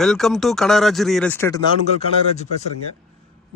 Welcome to Kanagaraj real estate நான் உங்கள் கனகராஜ் பேசுகிறேங்க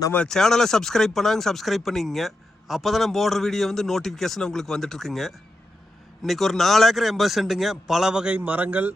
நம்ம சேனலை சப்ஸ்கிரைப் பண்ணாங்க சப்ஸ்கிரைப் பண்ணிக்கங்க. அப்போ தான் நம்ம போடுற வீடியோ வந்து நோட்டிஃபிகேஷன் உங்களுக்கு வந்துட்டுருக்குங்க இன்றைக்கி ஒரு நாலு ஏக்கர் எண்பது சென்ட்டுங்க பல வகை மரங்கள்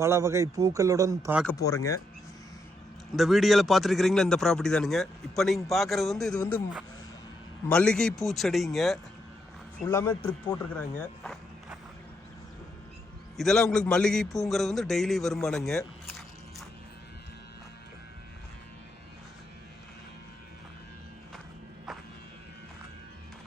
பல வகை பூக்களுடன் பார்க்க போகிறேங்க இந்த வீடியோவில் பார்த்துருக்குறீங்களா இந்த ப்ராப்பர்ட்டி தானுங்க. இப்போ நீங்கள் பார்க்குறது வந்து இது வந்து மல்லிகை பூ செடிங்க. ஃபுல்லாமே ட்ரிப் போட்டிருக்கிறாங்க. இதெல்லாம் உங்களுக்கு மல்லிகை பூங்கிறது வந்து டெய்லி வருமானங்க.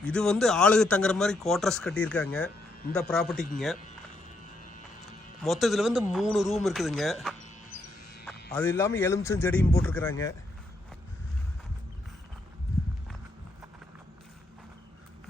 இது வந்து ஆளுக தங்குற மாதிரி குவார்டர்ஸ் கட்டியிருக்காங்க இந்த ப்ராப்பர்ட்டிக்குங்க மொத்தத்தில் வந்து மூணு ரூம் இருக்குதுங்க அது இல்லாமல் எலுமிச்சம் செடியும் போட்டிருக்கிறாங்க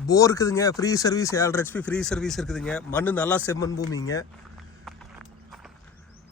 போர் இருக்குதுங்க ஃப்ரீ சர்வீஸ் ஏழரை ஹெச்பி ஃப்ரீ சர்வீஸ் இருக்குதுங்க மண் நல்லா செம்மண் பூமிங்க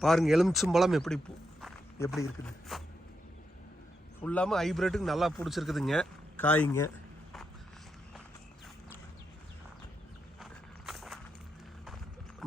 பாருங்க எலுமிச்சம்பழம் எப்படி எப்படி இருக்குது ஃபுல்லாமல் ஹைப்ரிட்டுக்கு நல்லா பிடிச்சிருக்குதுங்க காய்ங்க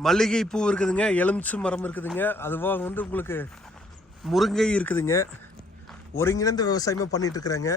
மல்லிகை பூ இருக்குதுங்க எலுமிச்சை மரம் இருக்குதுங்க. அதுவாக வந்து உங்களுக்கு முருங்கை இருக்குதுங்க. ஒருங்கிணைந்த விவசாயமாக பண்ணிட்டு இருக்கிறாங்க.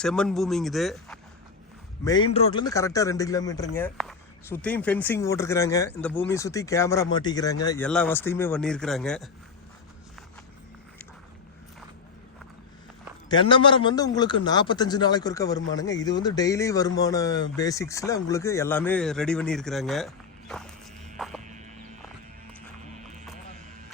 செம்மண் பூமிங்க இது மெயின் ரோட்லேருந்து கரெக்டாக ரெண்டு கிலோமீட்டருங்க சுற்றியும் ஃபென்சிங் போட்டிருக்கிறாங்க. இந்த பூமியை சுற்றி கேமரா மாட்டிக்கிறாங்க. எல்லா வசதியுமே பண்ணியிருக்கிறாங்க. தென்னை மரம் வந்து உங்களுக்கு நாற்பத்தஞ்சு நாளைக்கு ஒருக்க வருமானங்க. இது வந்து டெய்லி வருமான பேசிக்ஸில் உங்களுக்கு எல்லாமே ரெடி பண்ணியிருக்கிறாங்க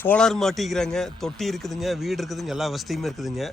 சோலார் மாட்டிக்கிறாங்க. தொட்டி இருக்குதுங்க வீடு இருக்குதுங்க எல்லா வசதியுமே இருக்குதுங்க.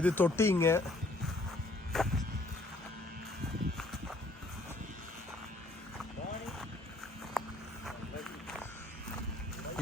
இது தொட்டிங்க.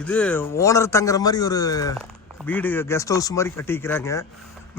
இது ஓனர் தங்குற மாதிரி ஒரு வீடு கெஸ்ட் ஹவுஸ் மாதிரி கட்டிக்கிறாங்க.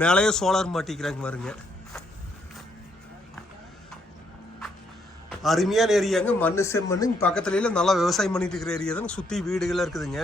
மேலேயே சோலார் மாட்டிக்கிறாங்க பாருங்க. அருமையான ஏரியாங்க. மண்ணு செம்மண்ணு பக்கத்துலேயே நல்லா விவசாயம் பண்ணிட்டு இருக்கிற ஏரியா தான் சுற்றி வீடுகளாக இருக்குதுங்க.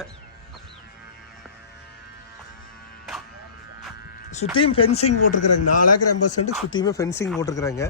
சுற்றியும் ஃபென்சிங் போட்டிருக்கிறாங்க. நாலாயிரம் ஏக்கர் எண்பது சுற்றியுமே ஃபென்சிங் போட்டிருக்கிறாங்க.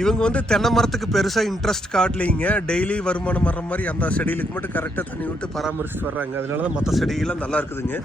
இவங்க வந்து தென்னை மரத்துக்கு பெருசாக இன்ட்ரெஸ்ட் காட்டலைங்க. டெய்லி வருமானம் வர்ற மாதிரி அந்த செடிகளுக்கு மட்டும் கரெக்டாக தண்ணி விட்டு பராமரிச்சுட்டு வர்றாங்க. அதனால தான் மற்ற செடிகள்லாம் நல்லா இருக்குதுங்க.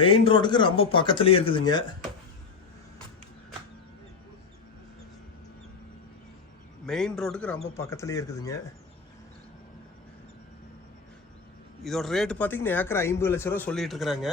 மெயின் ரோடுக்கு ரொம்ப பக்கத்துலேயே இருக்குதுங்க. மெயின் ரோடுக்கு ரொம்ப பக்கத்துலேயே இருக்குதுங்க. இதோட ரேட்டு பார்த்தீங்கன்னா ஏக்கர் ஐம்பது லட்ச ரூபா சொல்லிகிட்டு இருக்கிறாங்க.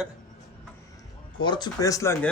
குறைச்சி பேசலாங்க.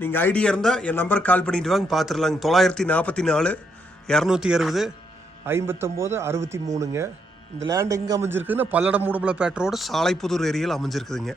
நீங்கள் ஐடியா இருந்தால் என் நம்பருக்கு கால் பண்ணிட்டு வாங்க பார்த்துடலாங்க தொள்ளாயிரத்தி நாற்பத்தி நாலு இரநூத்தி அறுபது ஐம்பத்தொம்போது அறுபத்தி மூணுங்க. இந்த லேண்ட் எங்கே அமைஞ்சிருக்குதுன்னா பல்லடம் மூடமலை ரோடு சாலைப்புதூர் ஏரியாவில் அமைஞ்சிருக்குதுங்க.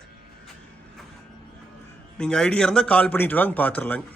நீங்கள் ஐடியா இருந்தால் கால் பண்ணிட்டு வாங்க பார்த்துடலாங்க